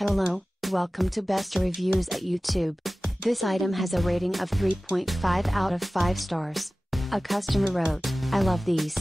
Hello, welcome to Best Reviews at YouTube. This item has a rating of 3.5 out of 5 stars. A customer wrote, I love these.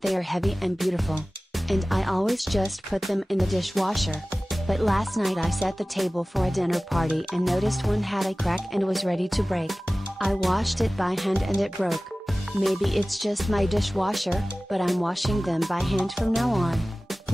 They are heavy and beautiful. And I always just put them in the dishwasher. But last night I set the table for a dinner party and noticed one had a crack and was ready to break. I washed it by hand and it broke. Maybe it's just my dishwasher, but I'm washing them by hand from now on.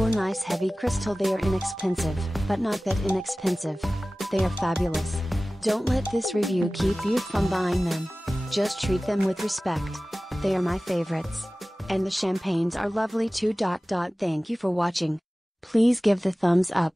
For nice heavy crystal they are inexpensive, but not that inexpensive. They are fabulous. Don't let this review keep you from buying them. Just treat them with respect. They are my favorites. And the champagnes are lovely too. Thank you for watching. Please give the thumbs up.